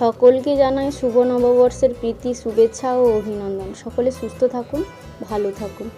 সকলকে জানাই শুভ নববর্ষের প্রীতি, শুভেচ্ছা ও অভিনন্দন। সকলে সুস্থ থাকুন, ভালো থাকুন।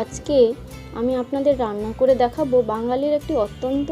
আজকে আমি আপনাদের রান্না করে দেখাবো বাঙালির একটি অত্যন্ত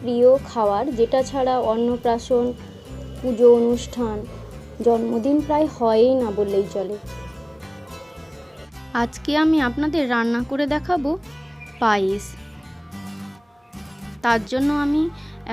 প্রিয় খাবার, যেটা ছাড়া অন্নপ্রাশন, পুজো অনুষ্ঠান, জন্মদিন প্রায় হয়ই না বললেই চলে। আজকে আমি আপনাদের রান্না করে দেখাবো পায়েস। তার জন্য আমি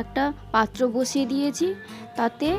একটা পাত্র বসিয়ে দিয়েছি, তাতে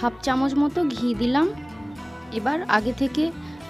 হাফ চামচ মতো ঘি দিলাম। এবার আগে থেকে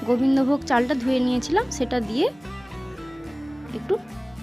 গোবিন্দভোগ চালটা ধুয়ে নিয়েছিলাম, সেটা দিয়ে একটু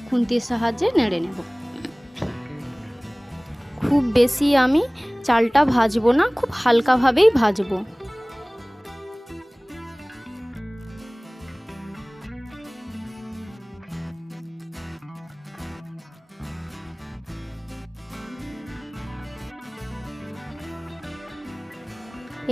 খুন্তির সাহায্যে নেড়ে নেব। খুব বেশি আমি চালটা ভাজবো না, খুব হালকাভাবেই ভাজবো।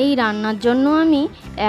এই রান্নার জন্য আমি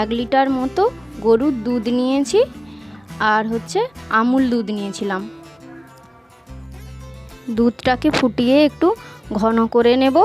এক লিটার মতো গরুর দুধ নিয়েছি আর হচ্ছে আমুল দুধ নিয়েছিলাম। দুধটাকে ফুটিয়ে একটু ঘন করে নেব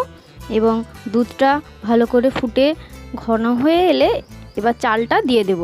এবং দুধটা ভালো করে ফুটে ঘন হয়ে এলে এবার চালটা দিয়ে দেব।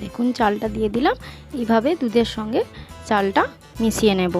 দেখুন, চালটা দিয়ে দিলাম। এইভাবে দুধের সঙ্গে চালটা মিশিয়ে নেব।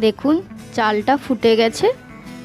দেখুন, চালটা ফুটে গেছে।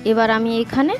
এবার আমি এখানে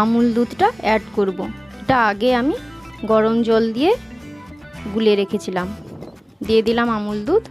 আমুল দুধটা অ্যাড করব। এটা আগে আমি গরম জল দিয়ে গুলে রেখেছিলাম। দিয়ে দিলাম আমুল দুধ।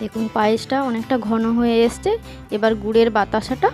দেখুন, পায়েসটা অনেকটা ঘন হয়ে এসছে। এবার গুড়ের বাতাসাটা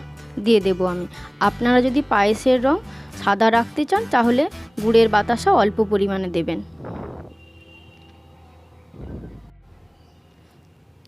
দিয়ে দেবো আমি। আপনারা যদি পায়েসের রং সাদা রাখতে চান, তাহলে গুড়ের বাতাসা অল্প পরিমাণে দেবেন।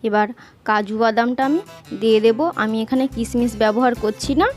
এবার কাজু বাদামটা আমি দিয়ে দেব। আমি এখানে কিশমিশ ব্যবহার করছি না।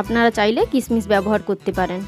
আপনারা চাইলে কিশমিশ ব্যবহার করতে পারেন।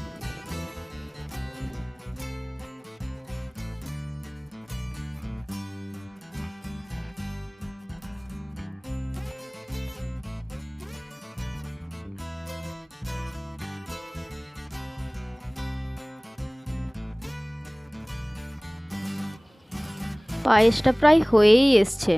পায়েসটা প্রায় হয়েই এসছে।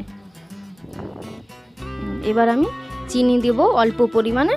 এবার আমি চিনি দেব অল্প পরিমাণে।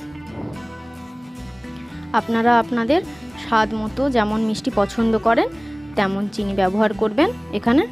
আপনারা আপনাদের স্বাদ মতো যেমন মিষ্টি পছন্দ করেন, তেমন চিনি ব্যবহার করবেন এখানে।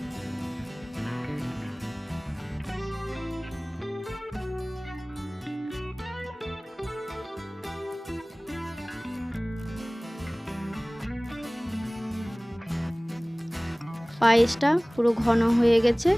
পায়েসটা পুরো ঘন হয়ে গেছে।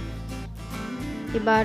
এবার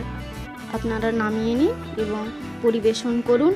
আপনারা নামিয়ে নিন এবং পরিবেশন করুন।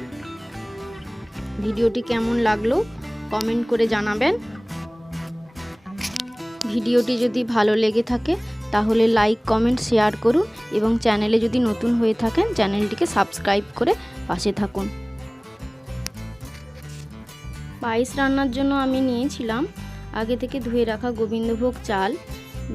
ভিডিওটি কেমন লাগল কমেন্ট করে জানাবেন। ভিডিওটি যদি ভালো লেগে থাকে তাহলে লাইক, কমেন্ট, শেয়ার করুন এবং চ্যানেলে যদি নতুন হয়ে থাকেন চ্যানেলটিকে সাবস্ক্রাইব করে পাশে থাকুন। পায়েস রান্নার জন্য আমি নিয়েছিলাম আগে থেকে ধুয়ে রাখা গোবিন্দভোগ চাল।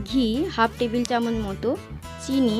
ঘি, হাফ টেবিল চামচ মতো, চিনি,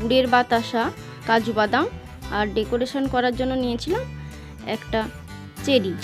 গুড়ের বাতাসা, কাজু বাদাম আর ডেকোরেশন করার জন্য নিয়েছিলাম একটা চেরি।